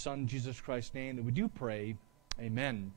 Son, Jesus Christ's name, that we do pray. Amen.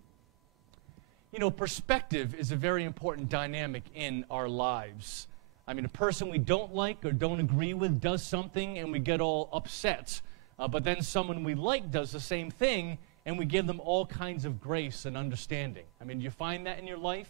You know, perspective is a very important dynamic in our lives. I mean, a person we don't like or don't agree with does something and we get all upset. Uh, but then someone we like does the same thing and we give them all kinds of grace and understanding. I mean, do you find that in your life?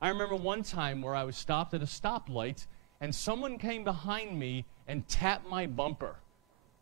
I remember one time where I was stopped at a stoplight and someone came behind me and tapped my bumper.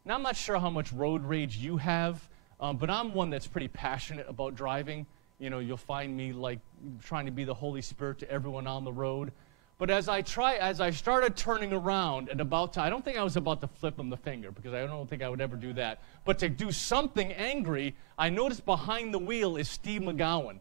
Now, I'm not sure how much road rage you have, um, but I'm one that's pretty passionate about driving. You know, you'll find me like trying to be the Holy Spirit to everyone on the road. But as I try, as I started turning around and about to, I don't think I was about to flip him the finger because I don't think I would ever do that. But to do something angry, I noticed behind the wheel is Steve McGowan.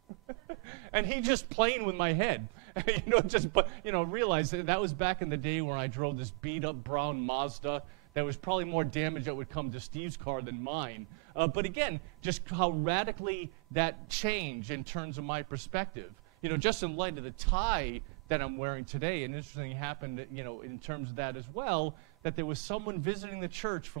and he just playing with my head. you know, just but you know, realize that, that was back in the day when I drove this beat up brown Mazda that was probably more damage that would come to Steve's car than mine. Uh, but again, just how radically that changed in terms of my perspective. You know, just in light of the tie that I'm wearing today, an interesting thing happened, you know, in terms of that as well, that there was someone visiting the church for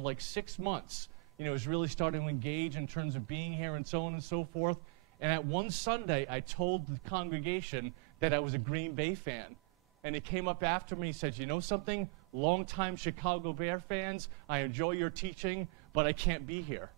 like six months. You know, was really starting to engage in terms of being here and so on and so forth. And at one Sunday, I told the congregation that I was a Green Bay fan. And he came up after me and said, You know something? Longtime Chicago Bear fans, I enjoy your teaching, but I can't be here.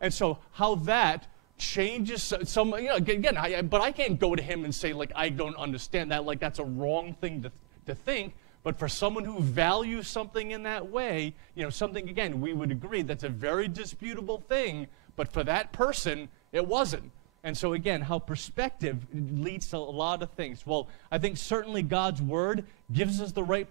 And so, how that changes some, you know, again, I, but I can't go to him and say, like, I don't understand that, like, that's a wrong thing to, to think. But for someone who values something in that way, you know, something, again, we would agree that's a very disputable thing, but for that person, it wasn't. And so, again, how perspective leads to a lot of things. Well, I think certainly God's word gives us the right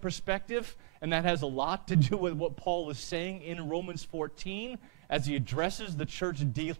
perspective, and that has a lot to do with what Paul is saying in Romans 14 as he addresses the church de-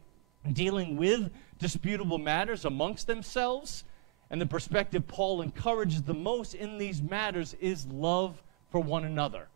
dealing with disputable matters amongst themselves. And the perspective Paul encourages the most in these matters is love for one another.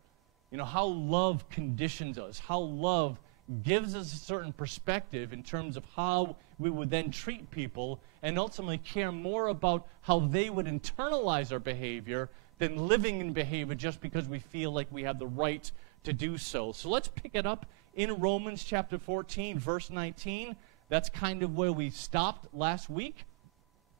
You know, how love conditions us, how love gives us a certain perspective in terms of how we would then treat people and ultimately care more about how they would internalize our behavior than living in behavior just because we feel like we have the right to do so. So let's pick it up in Romans chapter 14, verse 19. That's kind of where we stopped last week.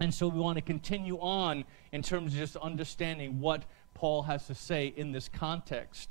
And so we want to continue on in terms of just understanding what Paul has to say in this context.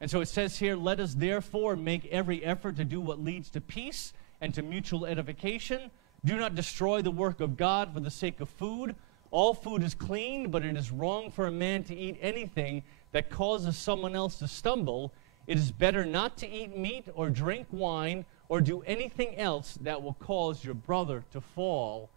And so it says here, let us therefore make every effort to do what leads to peace and to mutual edification. Do not destroy the work of God for the sake of food. All food is clean, but it is wrong for a man to eat anything that causes someone else to stumble. It is better not to eat meat or drink wine or do anything else that will cause your brother to fall.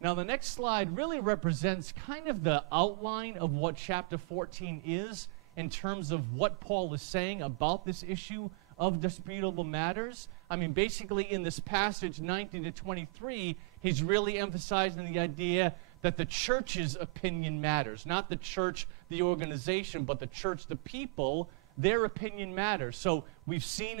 Now, the next slide really represents kind of the outline of what chapter 14 is in terms of what Paul is saying about this issue of disputable matters. I mean, basically, in this passage 19 to 23, he's really emphasizing the idea that the church's opinion matters. Not the church, the organization, but the church, the people, their opinion matters. So we've seen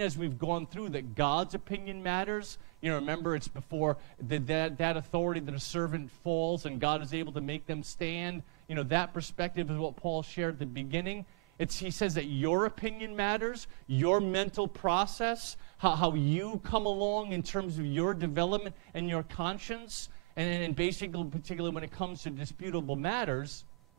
as we've gone through that God's opinion matters. You know, remember, it's before the, that, that authority that a servant falls and God is able to make them stand. You know, that perspective is what Paul shared at the beginning. It's, he says that your opinion matters, your mental process, how, how you come along in terms of your development and your conscience. And, and basically, particularly when it comes to disputable matters,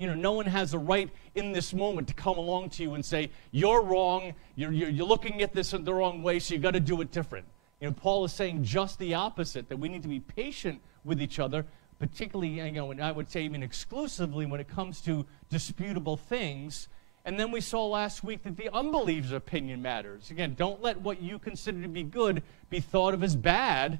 you know, no one has a right in this moment to come along to you and say, you're wrong, you're, you're, you're looking at this in the wrong way, so you've got to do it different. You know, Paul is saying just the opposite, that we need to be patient with each other, particularly, you know, and I would say even exclusively when it comes to disputable things. And then we saw last week that the unbeliever's opinion matters. Again, don't let what you consider to be good be thought of as bad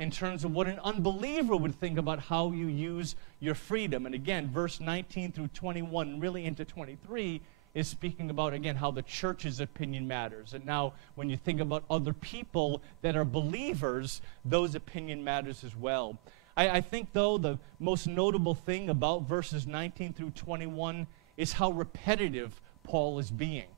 in terms of what an unbeliever would think about how you use your freedom. And again, verse 19 through 21, really into 23, is speaking about, again, how the church's opinion matters. And now, when you think about other people that are believers, those opinion matters as well. I, I think, though, the most notable thing about verses 19 through 21 is how repetitive Paul is being.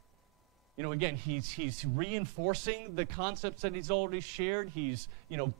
You know, again, he's, he's reinforcing the concepts that he's already shared. He's, you know,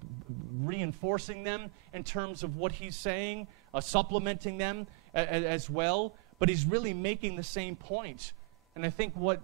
reinforcing them in terms of what he's saying, uh, supplementing them a, a, as well. But he's really making the same point. And I think what,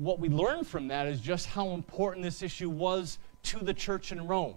what we learn from that is just how important this issue was to the church in Rome.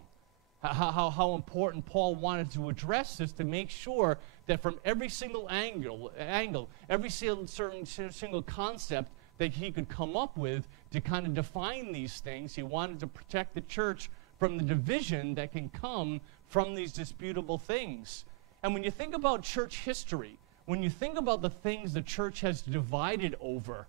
How, how, how important Paul wanted to address this to make sure that from every single angle, angle every single, certain, single concept that he could come up with to kind of define these things, he wanted to protect the church from the division that can come from these disputable things. And when you think about church history, when you think about the things the church has divided over,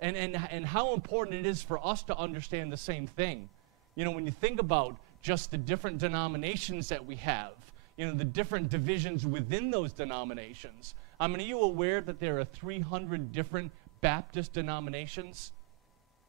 and, and, and how important it is for us to understand the same thing. You know, when you think about just the different denominations that we have, you know, the different divisions within those denominations. I mean, are you aware that there are 300 different Baptist denominations?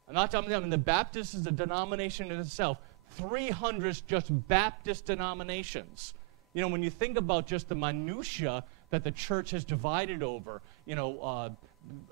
I'm not talking about, mean, the Baptist is a denomination in itself. 300 just Baptist denominations. You know, when you think about just the minutiae that the church has divided over, you know, uh,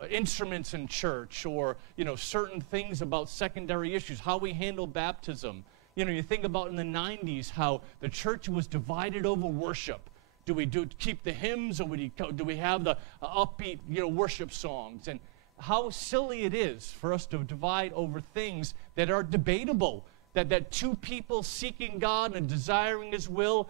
instruments in church or, you know, certain things about secondary issues, how we handle baptism. You know, you think about in the 90s how the church was divided over worship. Do we do keep the hymns or we, do we have the upbeat, you know, worship songs? And how silly it is for us to divide over things that are debatable. That, that two people seeking God and desiring His will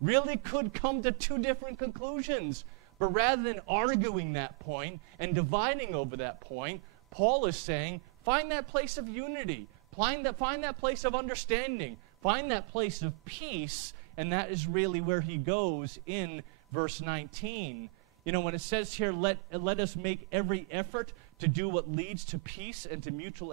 really could come to two different conclusions. But rather than arguing that point and dividing over that point, Paul is saying, find that place of unity, find that, find that place of understanding, find that place of peace, and that is really where he goes in verse 19. You know, when it says here, let, let us make every effort to do what leads to peace and to mutual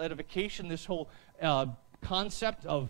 edification, this whole uh, concept of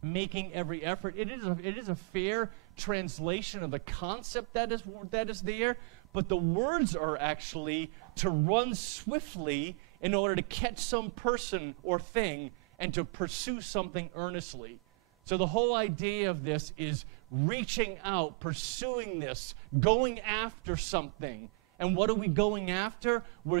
making every effort, it is, a, it is a fair translation of the concept that is, that is there, but the words are actually to run swiftly in order to catch some person or thing and to pursue something earnestly. So the whole idea of this is reaching out, pursuing this, going after something. And what are we going after? We're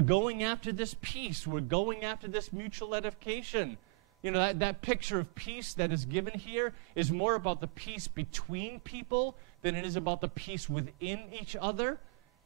going after this peace. We're going after this mutual edification. You know, that, that picture of peace that is given here is more about the peace between people than it is about the peace within each other.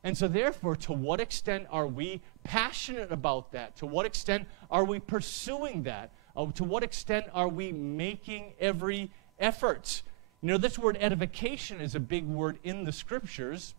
And so, therefore, to what extent are we passionate about that? To what extent are we pursuing that? Uh, to what extent are we making every effort? You know, this word edification is a big word in the scriptures,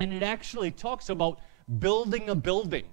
and it actually talks about building a building.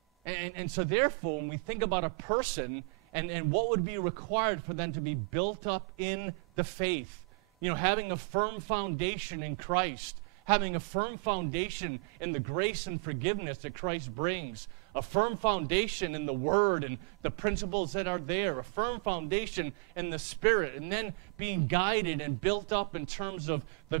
And, and so, therefore, when we think about a person, and, and what would be required for them to be built up in the faith. You know, having a firm foundation in Christ, having a firm foundation in the grace and forgiveness that Christ brings, a firm foundation in the Word and the principles that are there, a firm foundation in the Spirit, and then being guided and built up in terms of the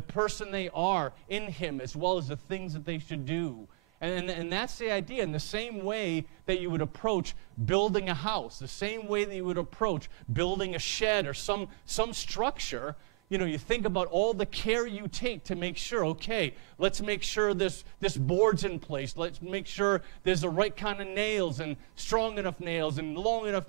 person they are in Him as well as the things that they should do. And, and, that's the idea. In the same way that you would approach building a house, the same way that you would approach building a shed or some, some structure, you know, you think about all the care you take to make sure, okay, let's make sure this, this board's in place. Let's make sure there's the right kind of nails and strong enough nails and long enough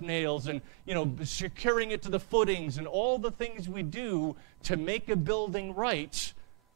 nails and, you know, securing it to the footings and all the things we do to make a building right.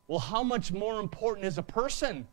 Well, how much more important is a person?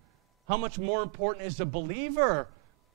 how much more important is a believer?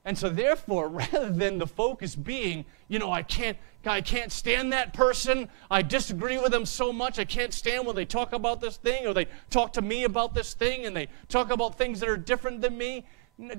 And so, therefore, rather than the focus being, you know, I can't, I can't stand that person. I disagree with them so much. I can't stand when they talk about this thing or they talk to me about this thing and they talk about things that are different than me.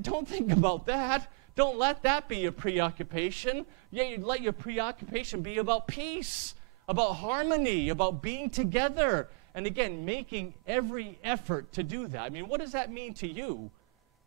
Don't think about that. Don't let that be your preoccupation. Yeah, you let your preoccupation be about peace, about harmony, about being together. And again, making every effort to do that. I mean, what does that mean to you?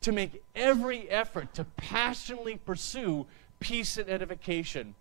to make every effort to passionately pursue peace and edification.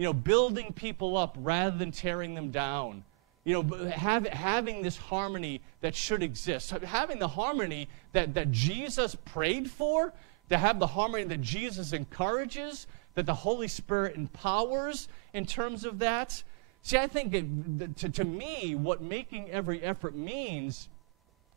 You know, building people up rather than tearing them down. You know, have, having this harmony that should exist. Having the harmony that, that Jesus prayed for, to have the harmony that Jesus encourages, that the Holy Spirit empowers in terms of that. See, I think it, to, to me, what making every effort means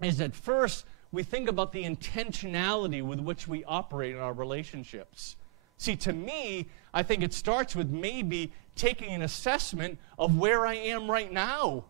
is that first, we think about the intentionality with which we operate in our relationships. See, to me, I think it starts with maybe taking an assessment of where I am right now.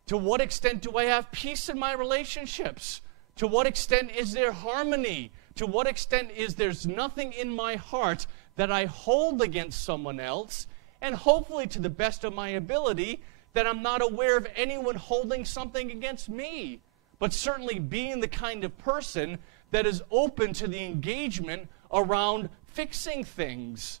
To what extent do I have peace in my relationships? To what extent is there harmony? To what extent is there's nothing in my heart that I hold against someone else? And hopefully, to the best of my ability, that I'm not aware of anyone holding something against me, but certainly being the kind of person that is open to the engagement around fixing things.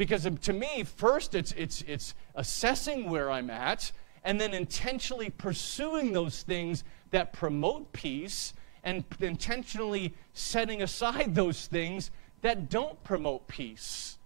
Because to me, first it's, it's, it's assessing where I'm at and then intentionally pursuing those things that promote peace and intentionally setting aside those things that don't promote peace.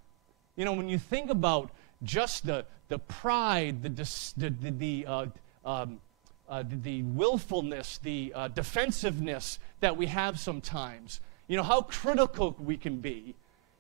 You know, when you think about just the, the pride, the, the, the, the uh, um, uh, the, willfulness, the uh, defensiveness that we have sometimes, you know, how critical we can be.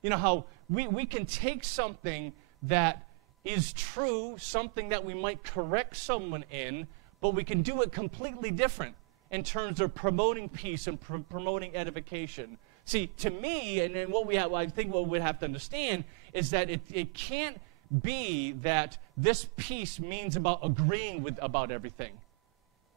You know, how we, we can take something that is true, something that we might correct someone in, but we can do it completely different in terms of promoting peace and pr- promoting edification. See, to me, and, and what we have, I think what we have to understand is that it, it can't be that this peace means about agreeing with about everything.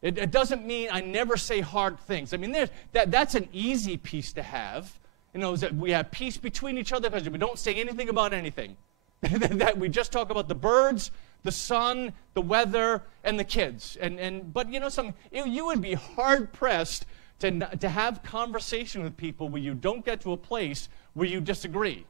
It, it doesn't mean I never say hard things. I mean, that, that's an easy peace to have. You know, is that we have peace between each other because we don't say anything about anything. that we just talk about the birds, the sun, the weather, and the kids. And, and, but you know, some, you would be hard pressed to, to have conversation with people where you don't get to a place where you disagree.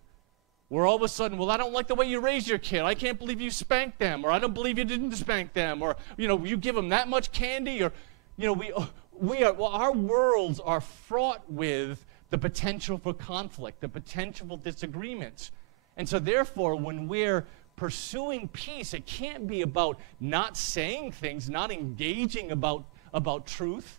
Where all of a sudden, well, I don't like the way you raised your kid. I can't believe you spanked them, or I don't believe you didn't spank them, or you know, you give them that much candy, or you know, we uh, we are well, our worlds are fraught with the potential for conflict, the potential for disagreements. And so therefore, when we're pursuing peace, it can't be about not saying things, not engaging about, about truth.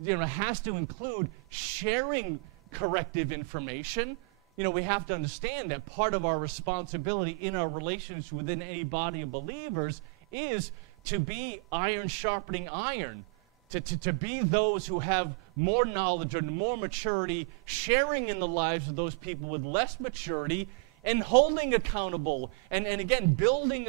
You know, it has to include sharing corrective information. You know, we have to understand that part of our responsibility in our relations within any body of believers is to be iron sharpening iron, to, to, to be those who have more knowledge and more maturity, sharing in the lives of those people with less maturity, and holding accountable and, and again building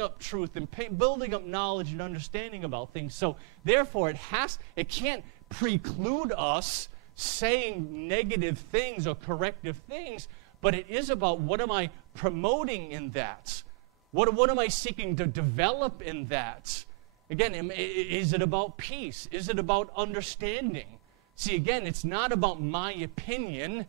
up truth and pay, building up knowledge and understanding about things. So therefore it has it can't preclude us saying negative things or corrective things but it is about what am i promoting in that? What, what am i seeking to develop in that again is it about peace is it about understanding see again it's not about my opinion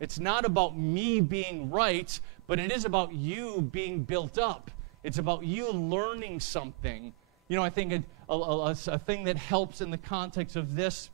it's not about me being right, but it is about you being built up. It's about you learning something. You know, I think a, a, a, a thing that helps in the context of this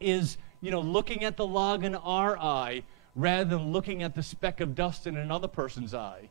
is, you know, looking at the log in our eye rather than looking at the speck of dust in another person's eye.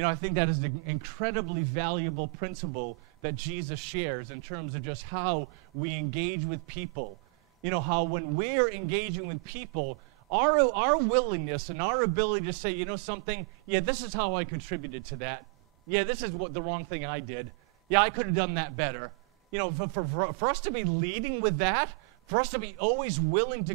You know, I think that is an incredibly valuable principle that Jesus shares in terms of just how we engage with people. You know, how when we're engaging with people, our, our willingness and our ability to say, you know something, yeah, this is how I contributed to that. Yeah, this is what the wrong thing I did. Yeah, I could have done that better. You know, for, for, for us to be leading with that, for us to be always willing to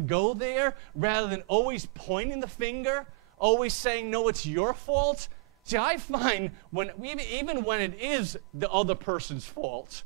go there rather than always pointing the finger, always saying, no, it's your fault. See, I find when, even, when it is the other person's fault,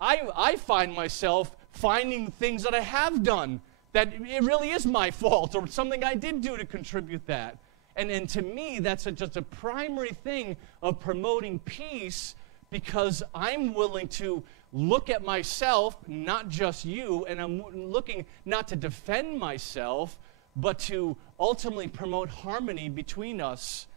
I, I find myself finding things that I have done that it really is my fault or something I did do to contribute that. And, and to me, that's a, just a primary thing of promoting peace because I'm willing to look at myself, not just you, and I'm looking not to defend myself, but to ultimately promote harmony between us.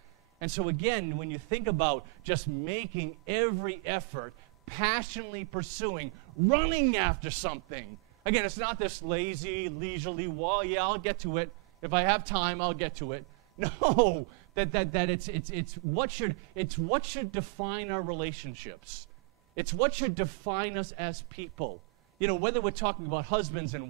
And so, again, when you think about just making every effort, passionately pursuing, running after something, Again, it's not this lazy, leisurely, well, yeah, I'll get to it. If I have time, I'll get to it. No, that, that, that it's, it's, it's, what should, it's what should define our relationships. It's what should define us as people. You know, whether we're talking about husbands and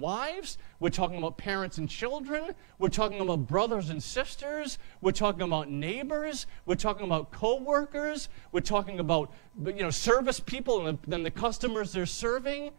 wives, we're talking about parents and children, we're talking about brothers and sisters, we're talking about neighbors, we're talking about coworkers, we're talking about you know service people and the, the customers they're serving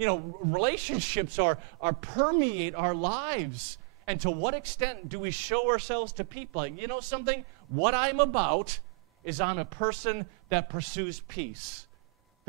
you know, relationships are, are permeate our lives. And to what extent do we show ourselves to people? You know something? What I'm about is I'm a person that pursues peace.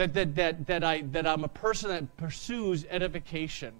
That, that, that, that, I, that I'm a person that pursues edification.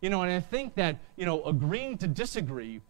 You know, and I think that, you know, agreeing to disagree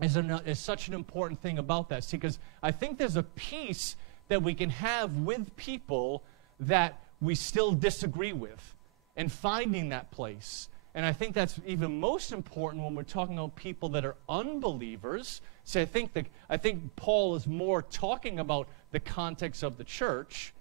is, an, is such an important thing about that. See, because I think there's a peace that we can have with people that we still disagree with and finding that place. And I think that's even most important when we're talking about people that are unbelievers. See, I think that I think Paul is more talking about the context of the church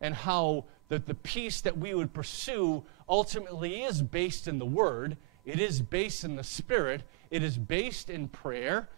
and how the, the peace that we would pursue ultimately is based in the Word. It is based in the Spirit. It is based in prayer.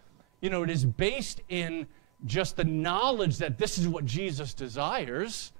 You know, it is based in just the knowledge that this is what Jesus desires.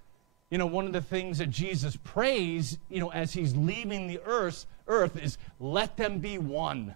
You know, one of the things that Jesus prays, you know, as he's leaving the earth, earth is let them be one.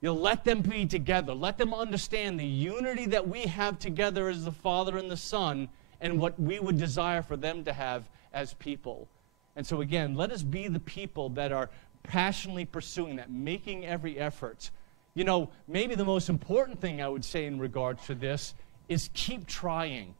You know, let them be together. Let them understand the unity that we have together as the Father and the Son and what we would desire for them to have as people. And so, again, let us be the people that are passionately pursuing that, making every effort. You know, maybe the most important thing I would say in regards to this is keep trying.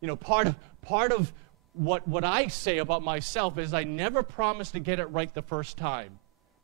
You know, part of, part of what, what I say about myself is I never promise to get it right the first time.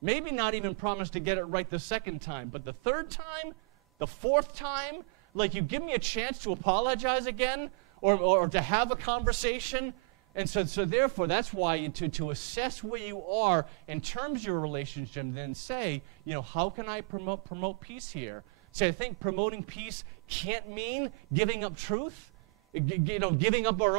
Maybe not even promise to get it right the second time, but the third time, the fourth time, like you give me a chance to apologize again or, or, or to have a conversation, and so, so therefore, that's why to, to assess where you are in terms of your relationship, then say, you know, how can I promote, promote peace here? So I think promoting peace can't mean giving up truth, you know, giving up our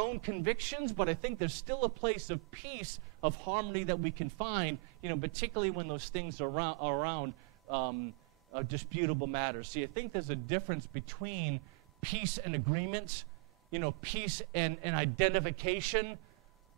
own convictions, but I think there's still a place of peace, of harmony that we can find, you know, particularly when those things are around, are around um, uh, disputable matters. See, I think there's a difference between peace and agreement you know, peace and, and identification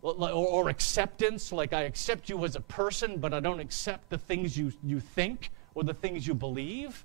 or, or, acceptance, like I accept you as a person, but I don't accept the things you, you think or the things you believe.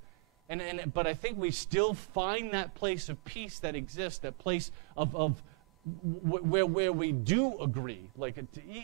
And, and, but I think we still find that place of peace that exists, that place of, of where, where we do agree. Like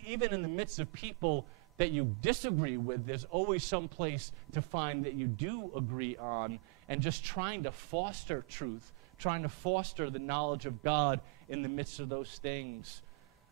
even in the midst of people that you disagree with, there's always some place to find that you do agree on, and just trying to foster truth trying to foster the knowledge of God in the midst of those things.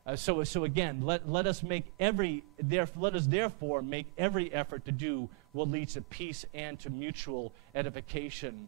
Uh, so, so again, let, let us make every there, let us therefore make every effort to do what leads to peace and to mutual edification.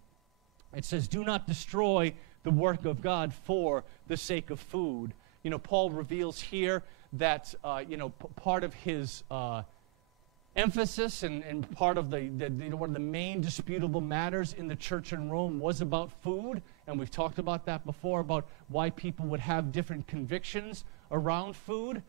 It says, "Do not destroy the work of God for the sake of food." You know, Paul reveals here that uh, you know p- part of his uh, emphasis and, and part of the, the, the, one of the main disputable matters in the church in Rome was about food. And we've talked about that before about why people would have different convictions around food.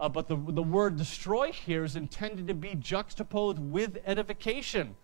Uh, but the, the word destroy here is intended to be juxtaposed with edification.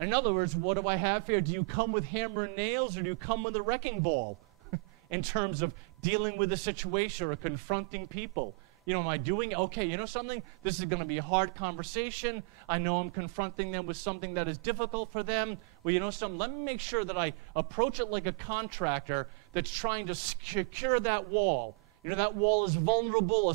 In other words, what do I have here? Do you come with hammer and nails or do you come with a wrecking ball in terms of dealing with a situation or confronting people? You know, am I doing okay? You know something? This is going to be a hard conversation. I know I'm confronting them with something that is difficult for them. Well, you know something? Let me make sure that I approach it like a contractor that's trying to secure that wall. You know, that wall is vulnerable, a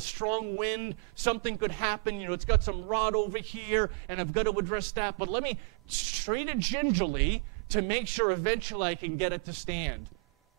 strong wind, something could happen. You know, it's got some rod over here, and I've got to address that. But let me treat it gingerly to make sure eventually I can get it to stand.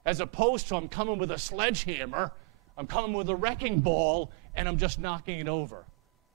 As opposed to I'm coming with a sledgehammer, I'm coming with a wrecking ball, and I'm just knocking it over.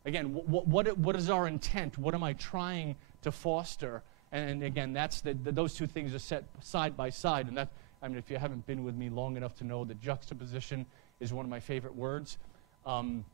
Again, what, what, what is our intent? What am I trying to foster? And, again, that's the, the, those two things are set side by side. And that, I mean, if you haven't been with me long enough to know that juxtaposition is one of my favorite words. Um,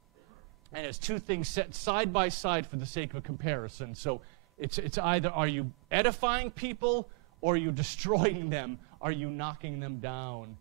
and it's two things set side by side for the sake of comparison. So it's, it's either are you edifying people or are you destroying them? Are you knocking them down?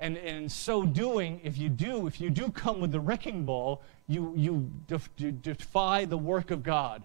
And, and in so doing, if you do, if you do come with the wrecking ball, you, you def, defy the work of God.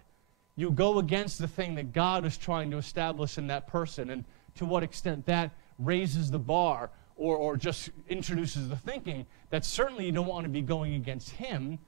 You go against the thing that God is trying to establish in that person. And to what extent that raises the bar or, or just introduces the thinking that certainly you don't want to be going against Him.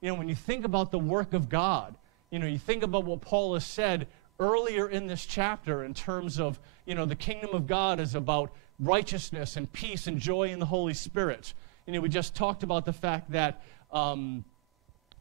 You know, when you think about the work of God, you know, you think about what Paul has said earlier in this chapter in terms of, you know, the kingdom of God is about righteousness and peace and joy in the Holy Spirit. You know, we just talked about the fact that, um,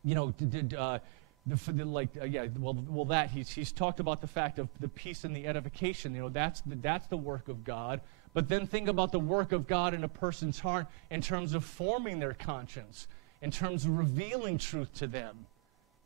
you know, uh, the, the, like, uh, yeah, well, well, that he's, he's talked about the fact of the peace and the edification. You know, that's the, that's the work of God. But then think about the work of God in a person's heart in terms of forming their conscience, in terms of revealing truth to them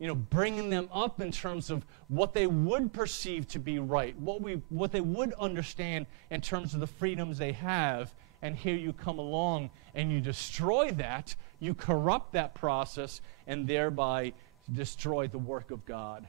you know, bringing them up in terms of what they would perceive to be right, what, we, what they would understand in terms of the freedoms they have. And here you come along and you destroy that. you corrupt that process and thereby destroy the work of God.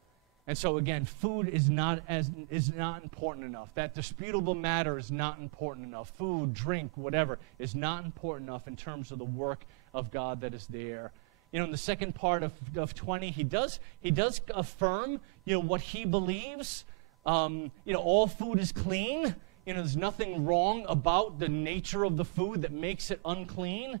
And so again, food is not as is not important enough. That disputable matter is not important enough. Food, drink, whatever is not important enough in terms of the work of God that is there. You know, in the second part of, of 20, he does he does affirm, you know, what he believes. Um, you know, all food is clean. You know, there's nothing wrong about the nature of the food that makes it unclean.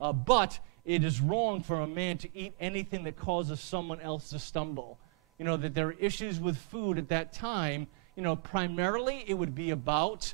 Uh, but it is wrong for a man to eat anything that causes someone else to stumble you know, that there are issues with food at that time, you know, primarily it would be about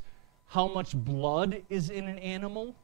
how much blood is in an animal.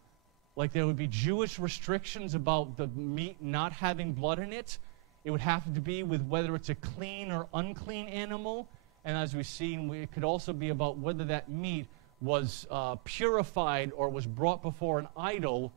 Like there would be Jewish restrictions about the meat not having blood in it. It would have to be with whether it's a clean or unclean animal. And as we've seen, it could also be about whether that meat was uh, purified or was brought before an idol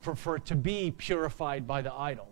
for, for it to be purified by the idol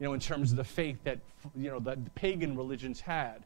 you know, in terms of the faith that, you know, that the pagan religions had.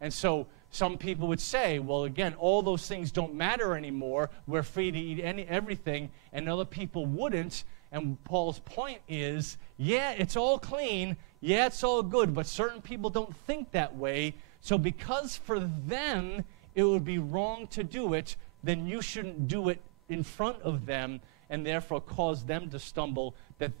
And so some people would say, well, again, all those things don't matter anymore. We're free to eat any, everything. And other people wouldn't. And Paul's point is, yeah, it's all clean. Yeah, it's all good. But certain people don't think that way. So because for them it would be wrong to do it, then you shouldn't do it in front of them and therefore cause them to stumble that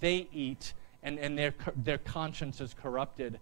they eat and, and their, their conscience is corrupted.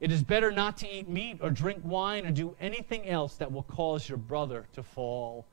It is better not to eat meat or drink wine or do anything else that will cause your brother to fall.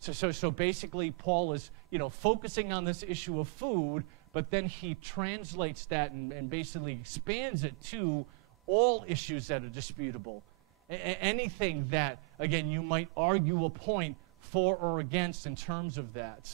So, so, so basically, Paul is you know, focusing on this issue of food, but then he translates that and, and basically expands it to all issues that are disputable. A- anything that, again, you might argue a point for or against in terms of that.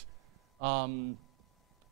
Um,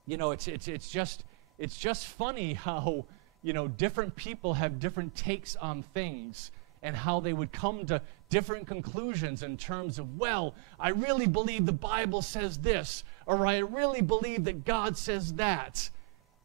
you know, it's, it's, it's just it's just funny how, you know, different people have different takes on things and how they would come to different conclusions in terms of, well, I really believe the Bible says this, or I really believe that God says that.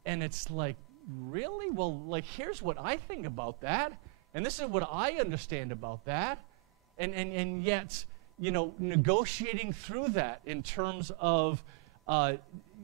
And it's like, really? Well, like, here's what I think about that, and this is what I understand about that. And, and, and yet, you know, negotiating through that in terms of, uh,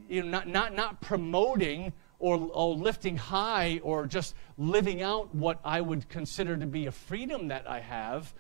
you know, not, not, not promoting or, or lifting high or just living out what I would consider to be a freedom that I have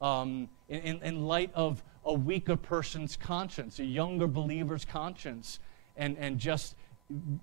um, in, in light of a weaker person's conscience, a younger believer's conscience, and, and just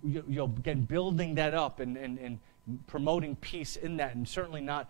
you, know, again, building that up and, and, and promoting peace in that, and certainly not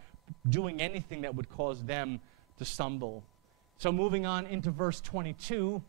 doing anything that would cause them to stumble. So moving on into verse 22,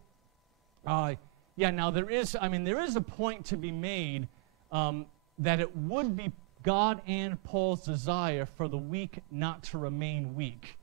uh, yeah, now there is, I mean, there is a point to be made um, that it would be God and Paul's desire for the weak not to remain weak.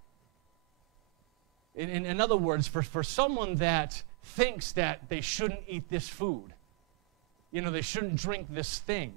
In, in, in, other words, for, for someone that thinks that they shouldn't eat this food, you know, they shouldn't drink this thing,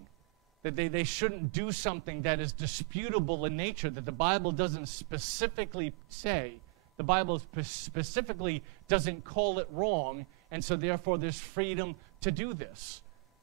that they, they shouldn't do something that is disputable in nature, that the Bible doesn't specifically say, the Bible specifically doesn't call it wrong, and so therefore there's freedom to do this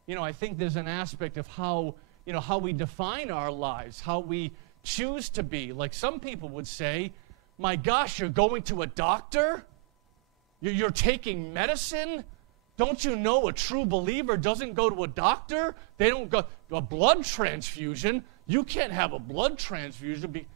you know, I think there's an aspect of how, you know, how we define our lives, how we choose to be. Like some people would say, my gosh, you're going to a doctor? You're taking medicine? Don't you know a true believer doesn't go to a doctor? They don't go a blood transfusion. You can't have a blood transfusion. Be,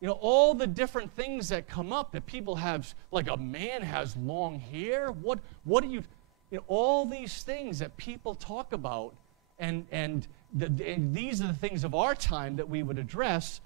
you know, all the different things that come up that people have, like a man has long hair. What, what do you, you know, all these things that people talk about, and, and, the, and these are the things of our time that we would address.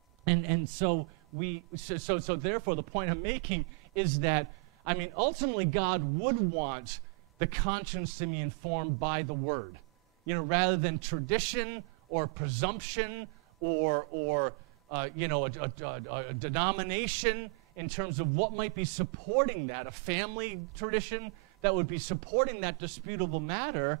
And, and so, we, so, so, so therefore, the point I'm making is that, I mean, ultimately, God would want the conscience to be informed by the word, you know, rather than tradition or presumption or, or uh, you know, a, a, a, denomination in terms of what might be supporting that, a family tradition that would be supporting that disputable matter,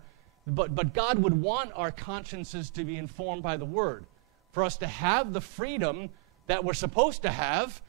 but, but God would want our consciences to be informed by the Word, for us to have the freedom that we're supposed to have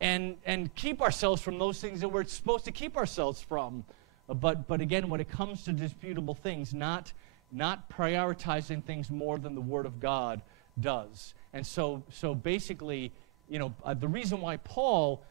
and, and keep ourselves from those things that we're supposed to keep ourselves from. But, but again, when it comes to disputable things, not, not prioritizing things more than the Word of God does. And so, so basically, you know, uh, the reason why Paul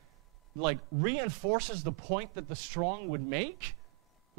like reinforces the point that the strong would make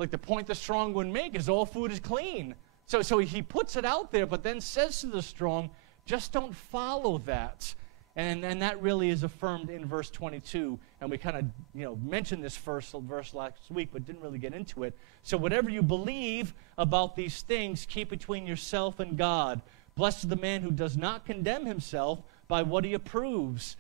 like the point the strong would make is all food is clean. So, so he puts it out there, but then says to the strong, just don't follow that. And, and that really is affirmed in verse 22. And we kind of you know, mentioned this first verse last week, but didn't really get into it. So, whatever you believe about these things, keep between yourself and God. Blessed is the man who does not condemn himself by what he approves.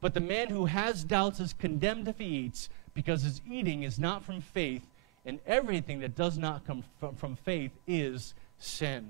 But the man who has doubts is condemned if he eats, because his eating is not from faith, and everything that does not come from, from faith is sin.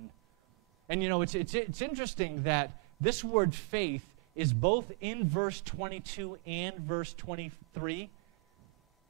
And you know, it's, it's, it's interesting that this word faith is both in verse 22 and verse 23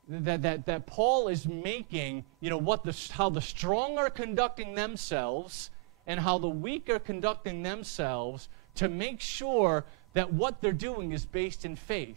that, that, that paul is making you know what the, how the strong are conducting themselves and how the weak are conducting themselves to make sure that what they're doing is based in faith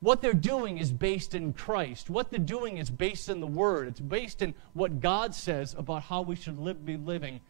what they're doing is based in christ. What they're doing is based in the word. It's based in what god says about how we should live, be living.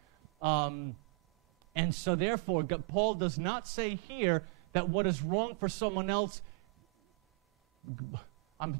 Um, and so therefore paul does not say here that what is wrong for someone else,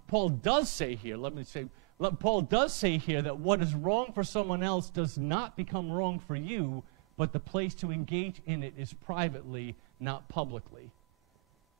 Paul does say here, let me say, let, Paul does say here that what is wrong for someone else does not become wrong for you, but the place to engage in it is privately, not publicly.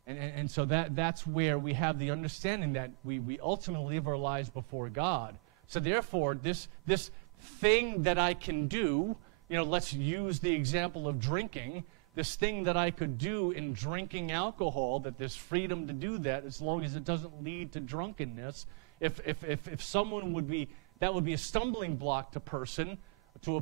And, and, and so that, that's where we have the understanding that we, we ultimately live our lives before God. So therefore, this, this thing that I can do, you know, let's use the example of drinking this thing that I could do in drinking alcohol, that there's freedom to do that as long as it doesn't lead to drunkenness. If, if, if, if someone would be, that would be a stumbling block to person, to a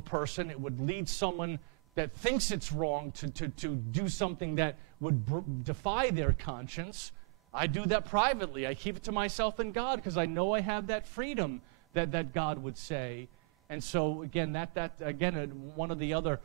person, it would lead someone that thinks it's wrong to, to, to do something that would br- defy their conscience. I do that privately. I keep it to myself and God because I know I have that freedom that, that God would say. And so, again, that, that again, uh, one of the other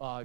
uh,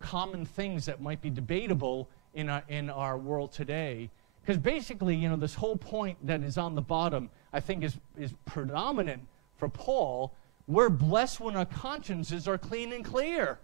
common things that might be debatable in our, in our world today. Because basically, you know, this whole point that is on the bottom, I think, is, is predominant for Paul. We're blessed when our consciences are clean and clear.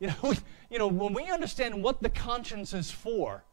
You know, you know, when we understand what the conscience is for,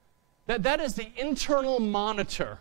that, that is the internal monitor.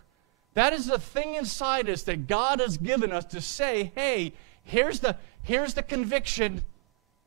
That is the thing inside us that God has given us to say, hey, here's the, here's the conviction,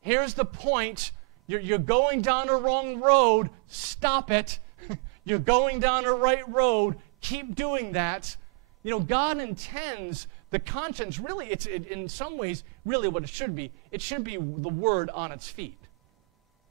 here's the point, you're, you're going down a wrong road. Stop it. you're going down a right road. Keep doing that. You know, God intends the conscience, really, it's it, in some ways, really what it should be. It should be the word on its feet.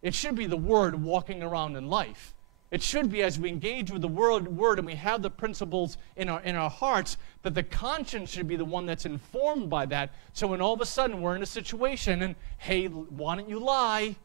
It should be the word walking around in life. It should be as we engage with the word, word and we have the principles in our, in our hearts, that the conscience should be the one that's informed by that. So when all of a sudden we're in a situation and, hey, why don't you lie?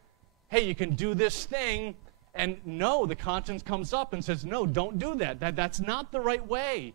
hey, you can do this thing. And no, the conscience comes up and says, no, don't do that. that that's not the right way.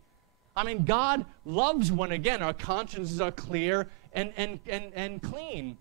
I mean, God loves when, again, our consciences are clear and, and, and, and clean.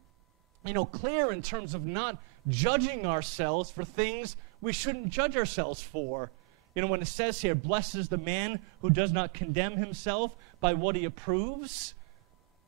You know, clear in terms of not judging ourselves for things we shouldn't judge ourselves for. You know, when it says here, blesses the man who does not condemn himself by what he approves.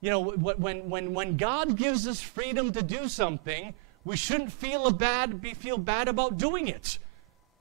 You know, when, when, when God gives us freedom to do something, we shouldn't feel a bad, be, feel bad about doing it.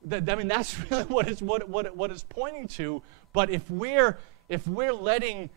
That, I mean, that's really what it's, what, what, what it's pointing to. But if we're, if we're letting,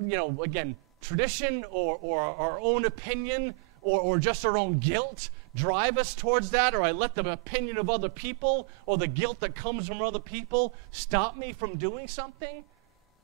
you know, again, tradition or, or our own opinion or, or just our own guilt drive us towards that, or I let the opinion of other people or the guilt that comes from other people stop me from doing something,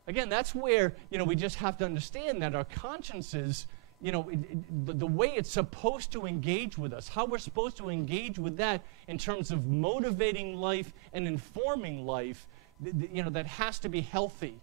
again, that's where, you know, we just have to understand that our consciences you know, it, it, the, way it's supposed to engage with us, how we're supposed to engage with that in terms of motivating life and informing life, th- th- you know, that has to be healthy.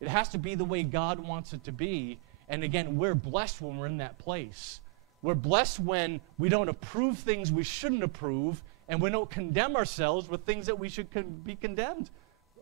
It has to be the way God wants it to be. And again, we're blessed when we're in that place. We're blessed when we don't approve things we shouldn't approve, and we don't condemn ourselves with things that we should con- be condemned,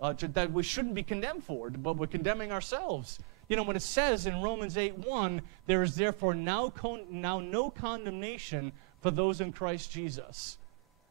uh, to, that we shouldn't be condemned for, but we're condemning ourselves. You know, when it says in Romans 8 1, there is therefore now, con- now no condemnation for those in Christ Jesus.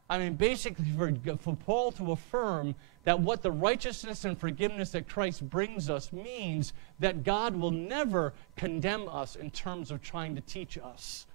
I mean, basically, for, for Paul to affirm that what the righteousness and forgiveness that Christ brings us means that God will never condemn us in terms of trying to teach us.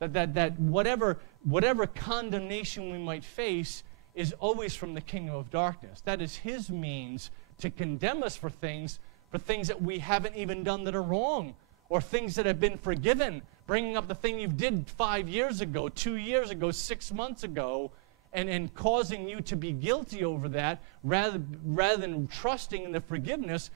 That, that, that whatever, whatever condemnation we might face is always from the kingdom of darkness. That is his means to condemn us for things for things that we haven't even done that are wrong or things that have been forgiven, bringing up the thing you did five years ago, two years ago, six months ago, and, and causing you to be guilty over that rather, rather than trusting in the forgiveness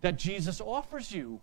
that Jesus offers you.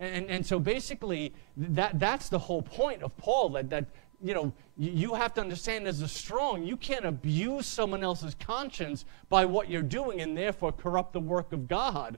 And, and so basically, that, that's the whole point of Paul that, that you know, you have to understand as a strong, you can't abuse someone else's conscience by what you're doing and therefore corrupt the work of God.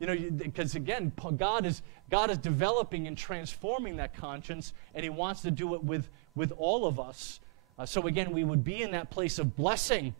You know, because again, God is, God is developing and transforming that conscience, and He wants to do it with, with all of us. Uh, so again, we would be in that place of blessing,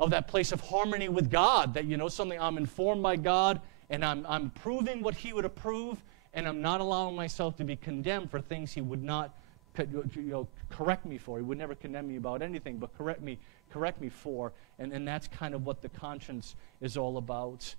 of that place of harmony with God, that, you know, something I'm informed by God, and I'm, I'm proving what He would approve, and I'm not allowing myself to be condemned for things He would not you know, correct me for. He would never condemn me about anything, but correct me, correct me for. And, and that's kind of what the conscience is all about.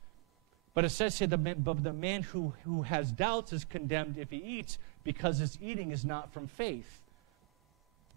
But it says here, the man, but the man who, who has doubts is condemned if he eats because his eating is not from faith.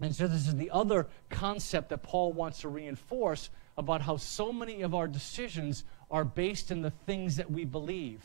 And so this is the other concept that Paul wants to reinforce about how so many of our decisions are based in the things that we believe.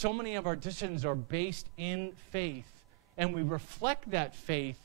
So many of our decisions are based in faith, and we reflect that faith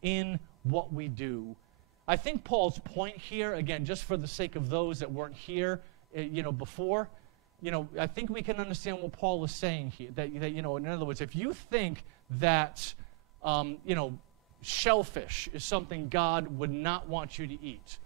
in what we do. I think Paul's point here, again, just for the sake of those that weren't here, eh, you know, before, you know, I think we can understand what Paul is saying here. That, that you know, in other words, if you think that, um, you know, shellfish is something God would not want you to eat,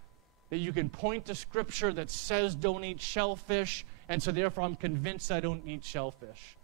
that you can point to scripture that says don't eat shellfish, and so therefore I'm convinced I don't eat shellfish.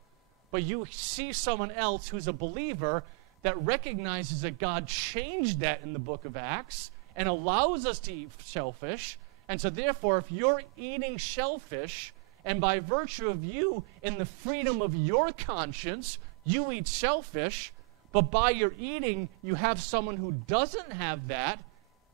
But you see someone else who's a believer that recognizes that God changed that in the book of Acts and allows us to eat shellfish. And so, therefore, if you're eating shellfish, and by virtue of you, in the freedom of your conscience, you eat shellfish, but by your eating, you have someone who doesn't have that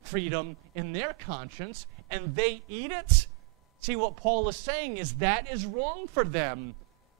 freedom in their conscience, and they eat it. See, what Paul is saying is that is wrong for them.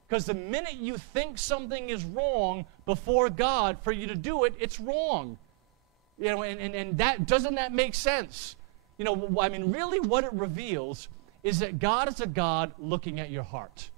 Because the minute you think something is wrong before God for you to do it, it's wrong. You know, and, and, and that doesn't that make sense? You know, I mean, really what it reveals is that God is a God looking at your heart.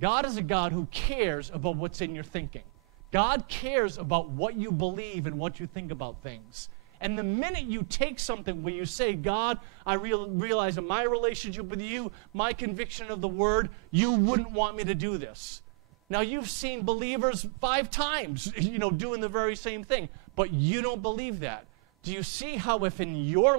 God is a God who cares about what's in your thinking. God cares about what you believe and what you think about things. And the minute you take something where you say, God, I real, realize in my relationship with you, my conviction of the word, you wouldn't want me to do this. Now, you've seen believers five times, you know, doing the very same thing, but you don't believe that. Do you see how, if in your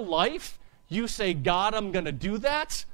life you say, God, I'm going to do that,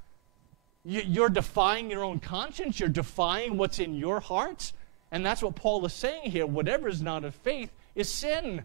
you're defying your own conscience. You're defying what's in your heart. And that's what Paul is saying here. Whatever is not of faith is sin.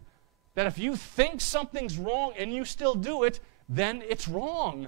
That if you think something's wrong and you still do it, then it's wrong.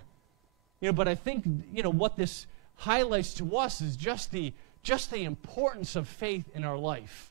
You know, but I think, you know, what this highlights to us is just the, just the importance of faith in our life.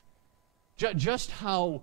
Just, just how,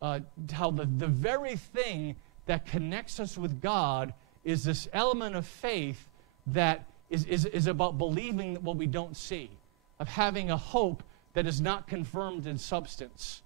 uh, how the, the very thing that connects us with God is this element of faith that is, is, is about believing what we don't see, of having a hope that is not confirmed in substance.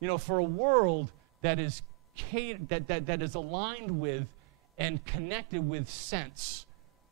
You know, for a world that is, that, that, that is aligned with and connected with sense,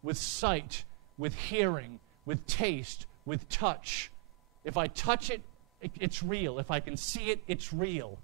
with sight, with hearing, with taste, with touch. If I touch it, it, it's real. If I can see it, it's real.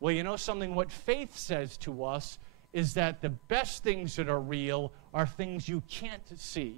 Well, you know something? What faith says to us is that the best things that are real are things you can't see.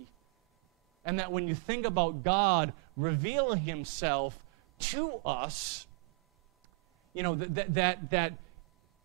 And that when you think about God revealing himself to us, you know, that, that, that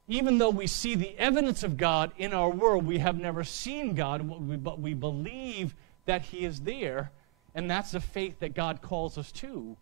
even though we see the evidence of God in our world, we have never seen God, but we believe that he is there. And that's the faith that God calls us to.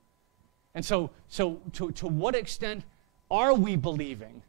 And so, so to, to what extent are we believing?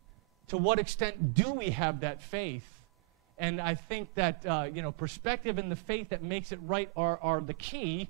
To what extent do we have that faith? And I think that, uh, you know, perspective and the faith that makes it right are, are the key.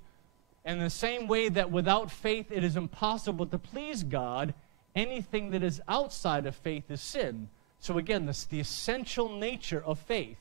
And the same way that without faith it is impossible to please God, anything that is outside of faith is sin. So again, this the essential nature of faith.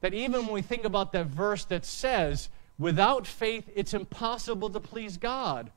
That even when we think about that verse that says, without faith it's impossible to please God.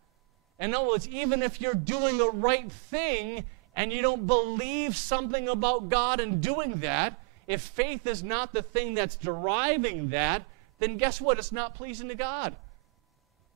In other words, even if you're doing the right thing and you don't believe something about God and doing that, if faith is not the thing that's deriving that, then guess what? It's not pleasing to God.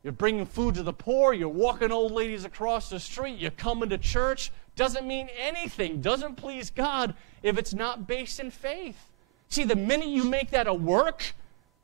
You're bringing food to the poor, you're walking old ladies across the street, you're coming to church, doesn't mean anything, doesn't please God if it's not based in faith. See, the minute you make that a work,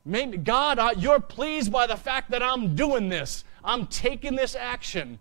maybe God, uh, you're pleased by the fact that I'm doing this, I'm taking this action.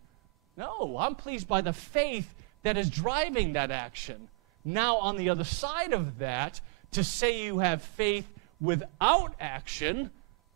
No, I'm pleased by the faith that is driving that action. Now, on the other side of that, to say you have faith without action,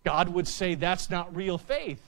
God would say that's not real faith.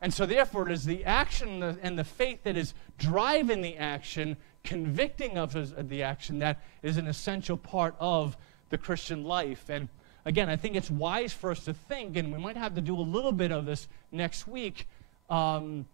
And so, therefore, it is the action and the faith that is driving the action, convicting of the action, that is an essential part of the Christian life. And again, I think it's wise for us to think, and we might have to do a little bit of this next week, um,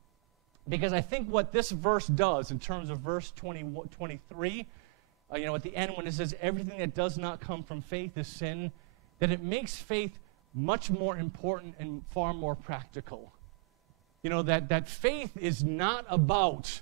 because I think what this verse does in terms of verse 20, 23, uh, you know, at the end when it says everything that does not come from faith is sin, that it makes faith much more important and far more practical. You know, that, that faith is not about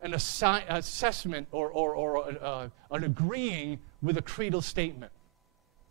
an assi- assessment or, or, or uh, an agreeing with a creedal statement.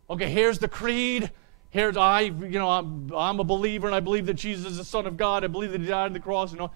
Okay, here's the creed. Here's I, you know, I'm, I'm a believer and I believe that Jesus is the Son of God. I believe that He died on the cross. You know,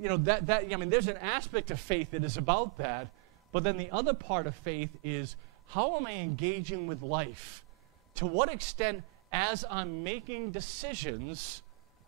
you know that, that I mean, there's an aspect of faith that is about that. But then the other part of faith is how am I engaging with life? To what extent as I'm making decisions,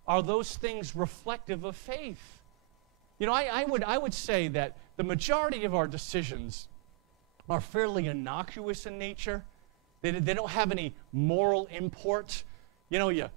are those things reflective of faith? You know, I, I, would, I would say that the majority of our decisions are fairly innocuous in nature. They, they don't have any moral import. You know, you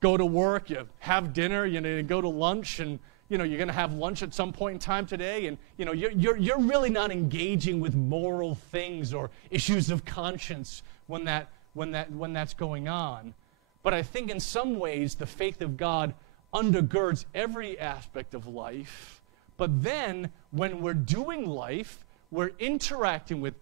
go to work, you have dinner, you, know, you go to lunch, and you know, you're going to have lunch at some point in time today, and you know, you're, you're, you're really not engaging with moral things or issues of conscience when that when, that, when that's going on. But I think in some ways the faith of God undergirds every aspect of life. But then when we're doing life, we're interacting with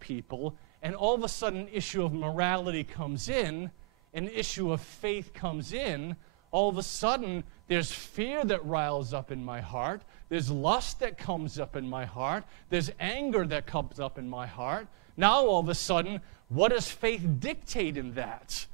people, and all of a sudden, an issue of morality comes in, an issue of faith comes in. All of a sudden, there's fear that riles up in my heart. There's lust that comes up in my heart. There's anger that comes up in my heart. Now, all of a sudden, what does faith dictate in that?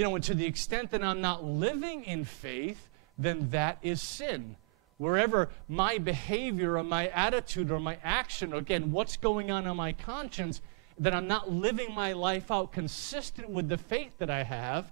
You know, and to the extent that I'm not living in faith, then that is sin. Wherever my behavior or my attitude or my action, again, what's going on in my conscience, that I'm not living my life out consistent with the faith that I have,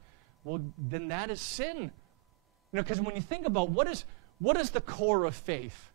well, then that is sin. You know, because when you think about what is, what is the core of faith?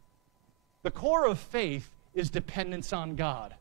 The core of faith is dependence on God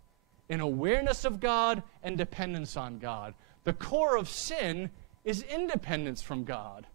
an awareness of God and dependence on God. The core of sin is independence from God.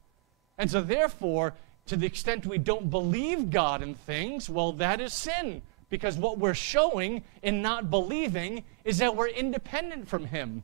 And so, therefore, to the extent we don't believe God in things, well, that is sin. Because what we're showing in not believing is that we're independent from Him,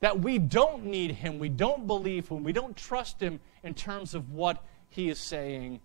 that we don't need Him, we don't believe Him, we don't trust Him in terms of what He is saying.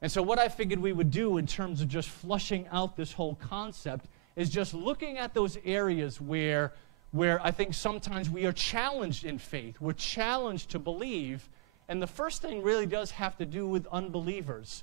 And so, what I figured we would do in terms of just flushing out this whole concept is just looking at those areas where, where I think sometimes we are challenged in faith. We're challenged to believe. And the first thing really does have to do with unbelievers.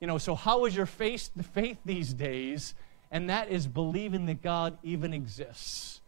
You know, so how is your faith, the faith these days? And that is believing that God even exists.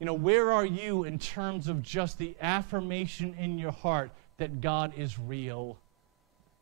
You know, where are you in terms of just the affirmation in your heart that God is real?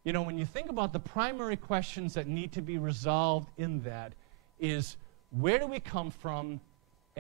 You know, when you think about the primary questions that need to be resolved in that, is where do we come from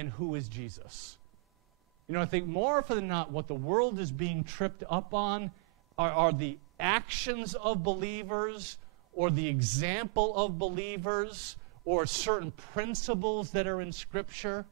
and who is Jesus? You know, I think more often than not, what the world is being tripped up on are, are the actions of believers or the example of believers or certain principles that are in Scripture.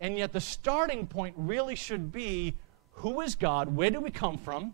And yet, the starting point really should be who is God? Where do we come from?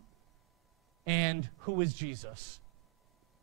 And who is Jesus?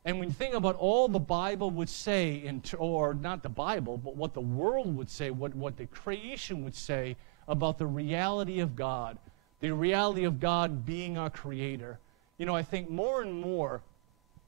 And when you think about all the Bible would say, in, or not the Bible, but what the world would say, what, what the creation would say about the reality of God, the reality of God being our creator, you know, I think more and more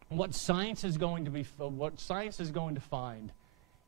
what science is going to be, what science is going to find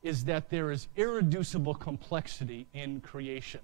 is that there is irreducible complexity in creation.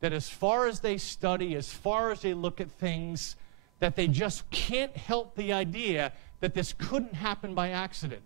That as far as they study, as far as they look at things, that they just can't help the idea that this couldn't happen by accident.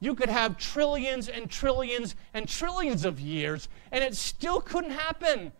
You could have trillions and trillions and trillions of years, and it still couldn't happen.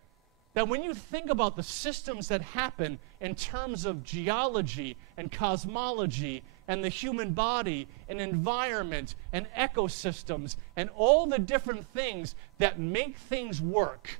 That when you think about the systems that happen in terms of geology and cosmology and the human body and environment and ecosystems and all the different things that make things work.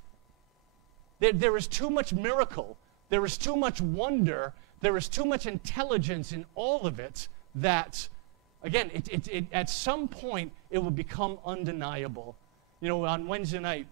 There, there is too much miracle, there is too much wonder, there is too much intelligence in all of it that, again, it, it, it, at some point it will become undeniable. You know, on Wednesday night,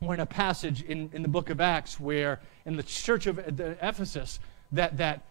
we're in a passage in, in the book of Acts where, in the church of Ephesus, that, that,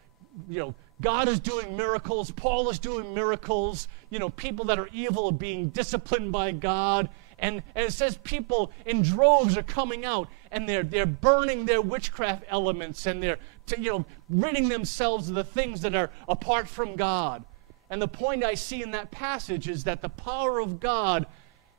you know, God is doing miracles, Paul is doing miracles, you know, people that are evil are being disciplined by God. And, and it says people in droves are coming out and they're, they're burning their witchcraft elements and they're, to, you know, ridding themselves of the things that are apart from God. And the point I see in that passage is that the power of God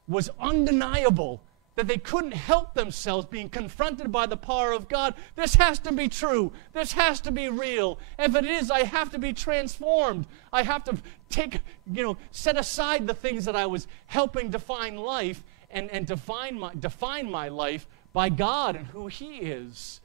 was undeniable that they couldn't help themselves being confronted by the power of God. This has to be true. This has to be real. If it is, I have to be transformed. I have to take, you know, set aside the things that I was helping define life and, and define, my, define my life by God and who He is.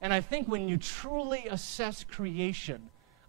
And I think when you truly assess creation,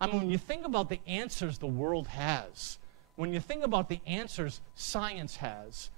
I mean, when you think about the answers the world has, when you think about the answers science has,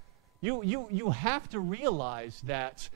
you, you, you have to realize that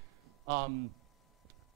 um,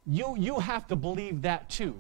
you, you have to believe that too.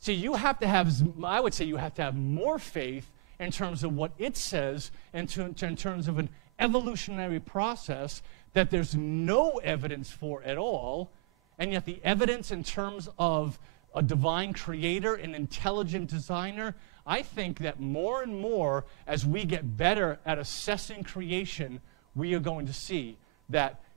See, you have to have, I would say you have to have more faith in terms of what it says in, in terms of an evolutionary process that there's no evidence for at all, and yet the evidence in terms of a divine creator, an intelligent designer, I think that more and more as we get better at assessing creation, we are going to see that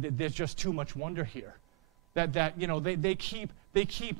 th- there's just too much wonder here. That, that you know, they, they keep, they keep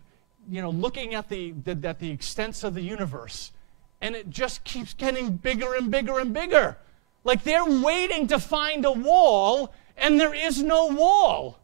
you know, looking at the, the, the extents of the universe, and it just keeps getting bigger and bigger and bigger. Like they're waiting to find a wall, and there is no wall.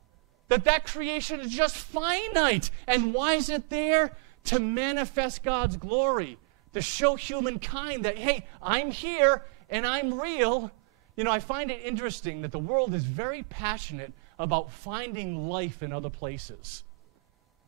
That that creation is just finite. And why is it there? To manifest God's glory, to show humankind that, hey, I'm here and I'm real, you know, I find it interesting that the world is very passionate about finding life in other places.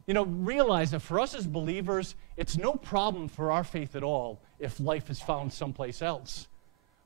You know, realize that for us as believers, it's no problem for our faith at all if life is found someplace else.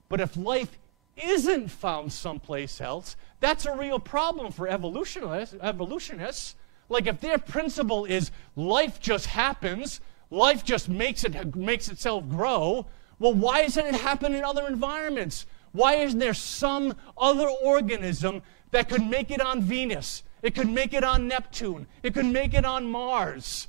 But if life isn't found someplace else, that's a real problem for evolutionists. evolutionists. Like if their principle is life just happens, life just makes it makes itself grow, well, why doesn't it happen in other environments? Why isn't there some other organism that could make it on Venus? It could make it on Neptune. It could make it on Mars.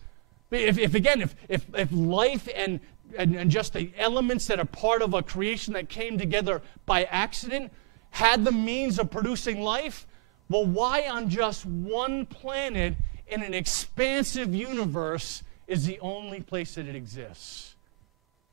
If, if again, if, if, if life and, and, and just the elements that are part of a creation that came together by accident had the means of producing life, well, why on just one planet in an expansive universe is the only place that it exists?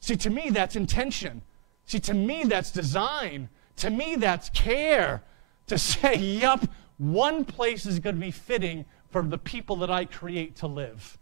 See, to me, that's intention. See, to me, that's design. To me, that's care. To say, yup, one place is going to be fitting for the people that I create to live.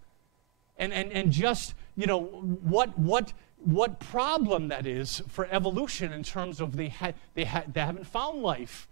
And, and, and just, you know, what, what, what problem that is for evolution in terms of they, ha- they, ha- they haven't found life.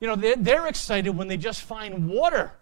You know, they're, they're excited when they just find water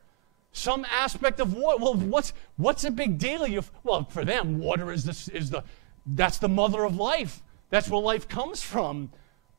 some aspect of water. Well, what's what's a big deal? You well, for them, water is the is the that's the mother of life. That's where life comes from.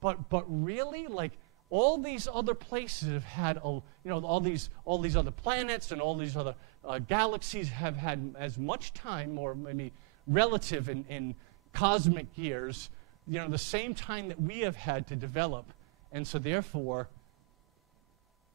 But, but really, like, all these other places have had, a, you know, all these, all these other planets and all these other uh, galaxies have had as much time, or maybe relative in, in cosmic years, you know, the same time that we have had to develop. And so, therefore,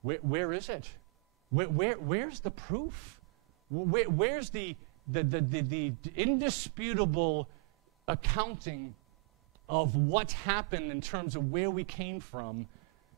where, is it? Where, where, where's the proof? Where, where's the, the, the, the, the indisputable accounting of what happened in terms of where we came from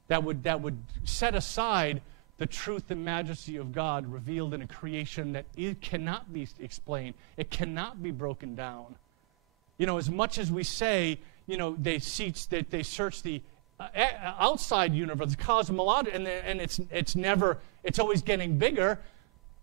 that would, that would set aside the truth and majesty of God revealed in a creation that it cannot be explained, it cannot be broken down. You know, as much as we say, you know, they, seats, they, they search the uh, outside universe, the cosmology, and, and it's, it's never, it's always getting bigger.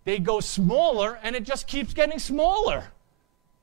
They go smaller, and it just keeps getting smaller.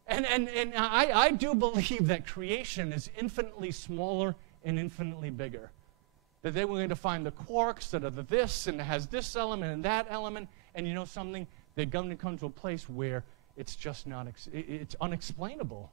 And, and, and I, I do believe that creation is infinitely smaller and infinitely bigger. That they were going to find the quarks that are the this and has this element and that element. And you know something? They're going to come to a place where it's just not, it's unexplainable.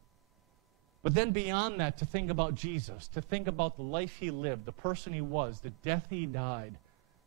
But then beyond that, to think about Jesus, to think about the life he lived, the person he was, the death he died,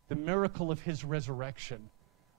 the miracle of his resurrection.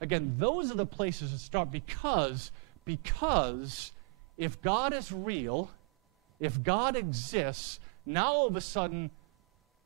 Again, those are the places to start because, because if God is real, if God exists, now all of a sudden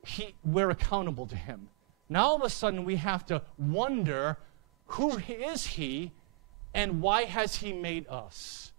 he, we're accountable to him. Now all of a sudden we have to wonder who is he and why has he made us?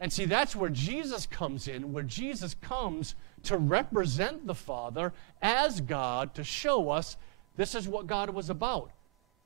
And see, that's where Jesus comes in, where Jesus comes to represent the Father as God to show us this is what God was about.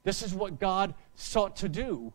This is what God sought to do.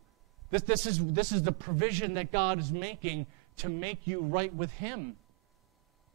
This, this, is, this is the provision that God is making to make you right with Him.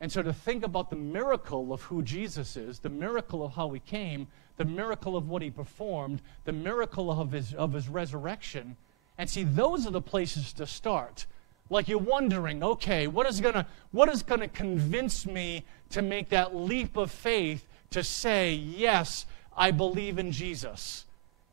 And so to think about the miracle of who Jesus is, the miracle of how He came, the miracle of what He performed, the miracle of His, of his resurrection, and see, those are the places to start. Like you're wondering, okay, what is gonna what is gonna convince me to make that leap of faith to say, yes, I believe in Jesus.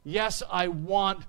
Yes, I want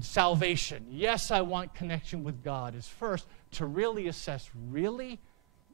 salvation. Yes, I want connection with God. Is first to really assess, really,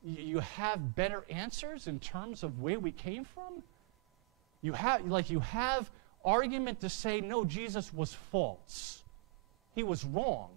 you have better answers in terms of where we came from? You have like you have argument to say no, Jesus was false. He was wrong.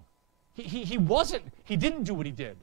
He, he, he wasn't, he didn't do what he did.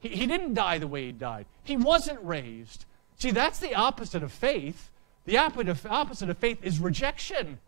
He, he didn't die the way he died. He wasn't raised. See, that's the opposite of faith. The opposite of, opposite of faith is rejection.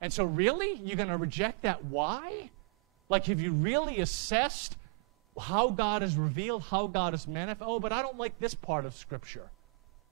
And so, really, you're going to reject that? Why? Like, have you really assessed how God is revealed, how God is manifest? Oh, but I don't like this part of Scripture.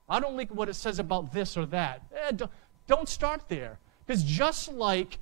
I don't like what it says about this or that. Eh, don't, don't start there. Because just like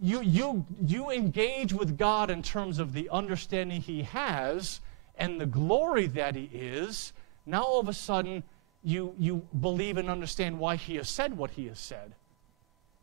you, you, you engage with God in terms of the understanding He has and the glory that He is, now all of a sudden you, you believe and understand why He has said what He has said.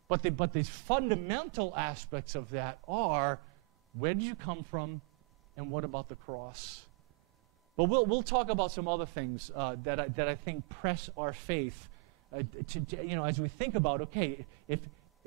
But the, but the fundamental aspects of that are where did you come from and what about the cross? But we'll, we'll talk about some other things uh, that, I, that I think press our faith. Uh, to, you know, as we think about, okay, if,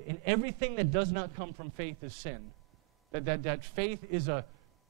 and everything that does not come from faith is sin. That, that, that faith is a,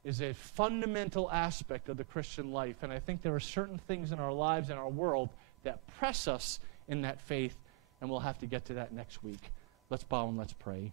is a fundamental aspect of the Christian life. And I think there are certain things in our lives and our world that press us in that faith, and we'll have to get to that next week. Let's bow and let's pray.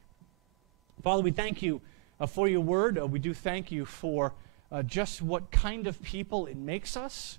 Father, we thank you for your word. Uh, we do thank you for uh, just what kind of people it makes us.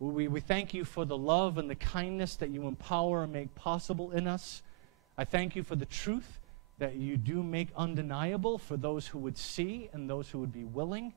We, we thank you for the love and the kindness that you empower and make possible in us. I thank you for the truth that you do make undeniable for those who would see and those who would be willing.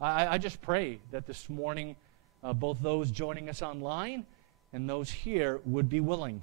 I, I just pray that this morning, uh, both those joining us online and those here would be willing,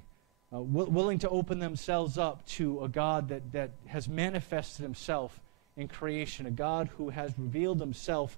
uh, w- willing to open themselves up to a God that, that has manifested himself in creation, a God who has revealed himself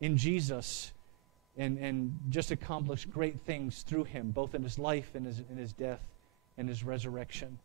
in Jesus and, and just accomplished great things through him, both in his life and his, in his death and his resurrection.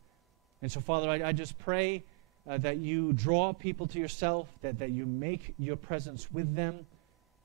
And so, Father, I, I just pray uh, that you draw people to yourself, that, that you make your presence with them.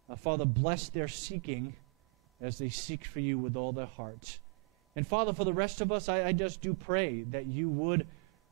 Uh, Father, bless their seeking as they seek for you with all their hearts. And Father, for the rest of us, I, I just do pray that you would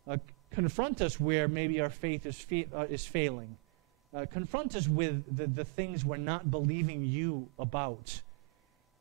uh, confront us where maybe our faith is, fa- uh, is failing. Uh, confront us with the, the things we're not believing you about.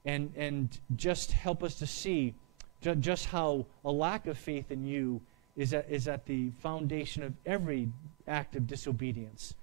And, and just help us to see ju- just how a lack of faith in you is at, is at the foundation of every act of disobedience,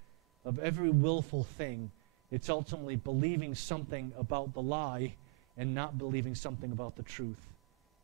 of every willful thing. It's ultimately believing something about the lie and not believing something about the truth.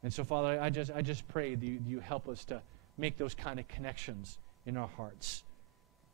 And so, Father, I just, I just pray that you, you help us to make those kind of connections in our hearts.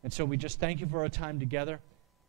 And so we just thank you for our time together,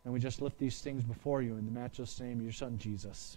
and we just lift these things before you in the matchless name of your Son, Jesus.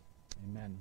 Amen.